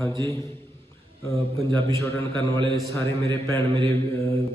ਹਾਂਜੀ। ਅ, ਪੰਜਾਬੀ ਸ਼ਾਰਟਹੈਂਡ ਕਰਨ ਵਾਲੇ ਸਾਰੇ ਮੇਰੇ ਭੈਣ ਮੇਰੇ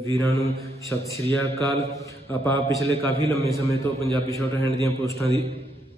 ਵੀਰਾਂ ਨੂੰ ਸਤਿ ਸ਼੍ਰੀ ਅਕਾਲ। ਆਪਾਂ ਪਿਛਲੇ ਕਾਫੀ ਲੰਮੇ ਸਮੇਂ ਤੋਂ ਪੰਜਾਬੀ ਸ਼ਾਰਟਹੈਂਡ ਦੀਆਂ ਪੋਸਟਾਂ ਦੀ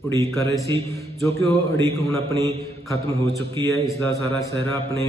ਉਡੀਕ ਕਰ ਰਹੇ ਸੀ ਜੋ ਕਿ ਉਹ ਉਡੀਕ ਹੁਣ ਆਪਣੀ ਖਤਮ ਹੋ ਚੁੱਕੀ ਹੈ। ਇਸ ਦਾ ਸਾਰਾ ਸਹਿਰਾ ਆਪਣੇ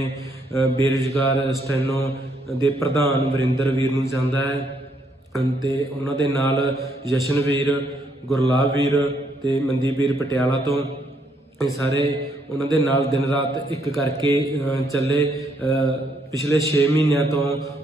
ਬੇਰੁਜ਼ਗਾਰ ਸਟੈਨੋ ਦੇ ਪ੍ਰਧਾਨ ਵਰਿੰਦਰ ਵੀਰ ਨੂੰ ਜਾਂਦਾ ਹੈ। ਤੇ ਉਹਨਾਂ ਦੇ ਨਾਲ ਜਸ਼ਨਵੀਰ ਗੁਰਲਾਬ ਵੀਰ ਤੇ ਮਨਦੀਪ ਵੀਰ ਪਟਿਆਲਾ ਤੋਂ ਇਹ ਸਾਰੇ ਉਹਨਾਂ ਦੇ ਨਾਲ ਦਿਨ ਰਾਤ ਇੱਕ ਕਰਕੇ ਚੱਲੇ। ਪਿਛਲੇ 6 ਮਹੀਨਿਆਂ ਤੋਂ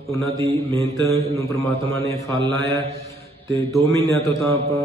ਉਹਨਾਂ ਦੀ ਮਿਹਨਤ ਨੂੰ ਪ੍ਰਮਾਤਮਾ ਨੇ ਫਲ ਲਾਇਆ। ਹੈ ਤੇ 2 ਮਹੀਨਿਆਂ ਤੋਂ ਤਾਂ ਆਪਾਂ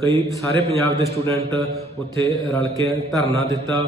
ਕਈ, ਸਾਰੇ ਪੰਜਾਬ ਦੇ ਸਟੂਡੈਂਟ ਉੱਥੇ ਰਲ ਕੇ ਧਰਨਾ ਦਿੱਤਾ।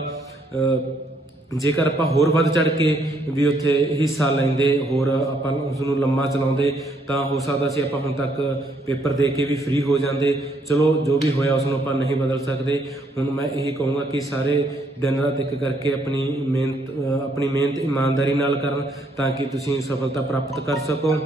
ਜੇਕਰ ਆਪਾਂ ਹੋਰ ਵੱਧ ਚੜ ਕੇ ਵੀ ਉੱਥੇ ਹਿੱਸਾ ਲੈਂਦੇ, ਹੋਰ ਆਪਾਂ ਉਸ ਨੂੰ ਲੰਮਾ ਚਲਾਉਂਦੇ, ਤਾਂ ਹੋ ਸਕਦਾ ਸੀ ਆਪਾਂ ਹੁਣ ਤੱਕ ਪੇਪਰ ਦੇ ਕੇ ਵੀ ਫ੍ਰੀ ਹੋ ਜਾਂਦੇ। ਚਲੋ, ਜੋ ਵੀ ਹੋਇਆ ਉਸ ਨੂੰ ਆਪਾਂ ਨਹੀਂ ਬਦਲ ਸਕਦੇ। ਹੁਣ ਮੈਂ ਇਹੀ ਕਹੂੰਗਾ ਕਿ ਸਾਰੇ ਦਿਨ ਰਾਤ ਇੱਕ ਕਰਕੇ ਆਪਣੀ ਮਿਹਨਤ ਆਪਣੀ ਮਿਹਨਤ ਇਮਾਨਦਾਰੀ ਨਾਲ ਕਰਨ, ਤਾਂ ਕਿ ਤੁਸੀਂ ਸਫਲਤਾ ਪ੍ਰਾਪਤ ਕਰ ਸਕੋ।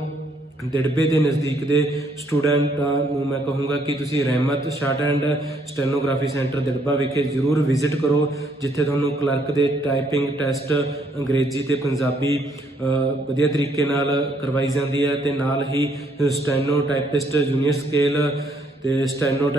ਦਿੜਬੇ ਦੇ ਨਜ਼ਦੀਕ ਦੇ ਸਟੂਡੈਂਟਾਂ ਨੂੰ ਮੈਂ ਕਹੂੰਗਾ ਕਿ ਤੁਸੀਂ Rahmat short and stenography centre Dirba ਵਿਖੇ ਜ਼ਰੂਰ ਵਿਜ਼ਿਟ ਕਰੋ ਜਿੱਥੇ ਤੁਹਾਨੂੰ ਕਲਰਕ ਦੇ ਟਾਈਪਿੰਗ ਟੈਸਟ ਅੰਗਰੇਜ਼ੀ ਤੇ ਪੰਜਾਬੀ ਵਧੀਆ ਤਰੀਕੇ ਨਾਲ ਕਰਵਾਈ ਜਾਂਦੀ ਹੈ ਤੇ ਨਾਲ ਹੀ ਸਟੈਨੋ ਟਾਈਪਿਸਟ ਜੂਨੀਅਰ ਸਕੇਲ ਤੇ ਸਟੈਨੋ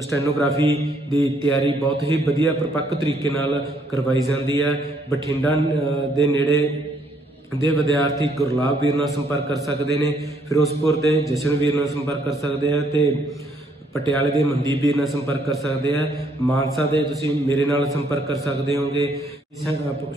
ਸਟੈਨੋਗ੍ਰਾਫੀ ਦੀ ਤਿਆਰੀ ਬਹੁਤ ਹੀ ਵਧੀਆ ਪ੍ਰਪੱਕ ਤਰੀਕੇ ਨਾਲ ਕਰਵਾਈ ਜਾਂਦੀ ਹੈ। ਬਠਿੰਡਾ ਅਹ, ਦੇ ਨੇੜੇ ਦੇ ਵਿਦਿਆਰਥੀ ਗੁਰਲਾਬ ਵੀਰ ਨਾਲ ਸੰਪਰਕ ਕਰ ਸਕਦੇ ਨੇ, ਫਿਰੋਜ਼ਪੁਰ ਦੇ ਜਸ਼ਨਵੀਰ ਨਾਲ ਸੰਪਰਕ ਕਰ ਸਕਦੇ ਆ ਤੇ ਪਟਿਆਲੇ ਦੇ ਮਨਦੀਪ ਵੀਰ ਨਾਲ ਸੰਪਰਕ ਕਰ ਸਕਦੇ ਆ। ਮਾਨਸਾ ਦੇ ਤੁਸੀਂ ਮੇਰੇ ਨਾਲ ਸੰਪਰਕ ਕਰ ਸਕਦੇ ਹੋਗੇ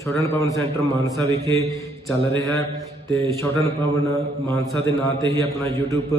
ਛੋਟਨ ਪਵਨ ਸੈਂਟਰ ਮਾਨਸਾ ਵਿਖੇ ਚੱਲ ਰਿਹਾ ਹੈ ਤੇ ਛੋਟਨ ਪਵਨ ਮਾਨਸਾ ਦੇ ਨਾਂ ਤੇ ਹੀ ਆਪਣਾ YouTube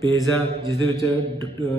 ਪੇਜ ਆ, ਜਿਸ ਦੇ ਵਿੱਚ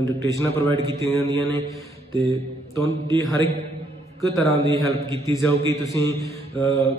ਡਿਕਟੇਸ਼ਨਾਂ ਪ੍ਰੋਵਾਈਡ ਕੀਤੀਆਂ ਜਾਂਦੀਆਂ ਨੇ ਤੇ ਤੁਹਾਡੀ ਹਰ ਇੱਕ ਇੱਕ ਤਰ੍ਹਾਂ ਦੀ ਹੈਲਪ ਕੀਤੀ ਜਾਊਗੀ। ਤੁਸੀਂ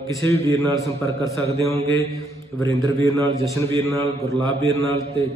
ਕਿਸੇ ਵੀ ਵੀਰ ਨਾਲ ਸੰਪਰਕ ਕਰ ਸਕਦੇ ਹੋਗੇ ਵਰਿੰਦਰ ਵੀਰ ਨਾਲ, ਜਸ਼ਨ ਵੀਰ ਨਾਲ, ਗੁਰਲਾਬ ਵੀਰ ਨਾਲ ਤੇ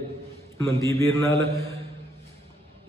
ਮਨਦੀਪ ਵੀਰ ਨਾਲ।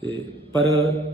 ਤੇ ਪਰ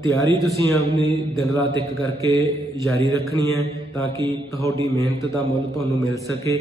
ਤਿਆਰੀ ਤੁਸੀਂ ਆਪਣੀ ਦਿਨ ਰਾਤ ਇੱਕ ਕਰਕੇ ਜਾਰੀ ਰੱਖਣੀ ਹੈ ਤਾਂ ਕਿ ਤੁਹਾਡੀ ਮਿਹਨਤ ਦਾ ਮੁੱਲ ਤੁਹਾਨੂੰ ਮਿਲ ਸਕੇ,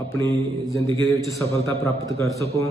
ਆਪਣੀ ਜ਼ਿੰਦਗੀ ਦੇ ਵਿੱਚ ਸਫਲਤਾ ਪ੍ਰਾਪਤ ਕਰ ਸਕੋ,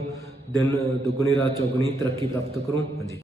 ਦਿਨ ਦੁੱਗਣੀ ਰਾਤ ਚੌਗਣੀ ਤਰੱਕੀ ਪ੍ਰਾਪਤ ਕਰੋ। ਹਾਂਜੀ।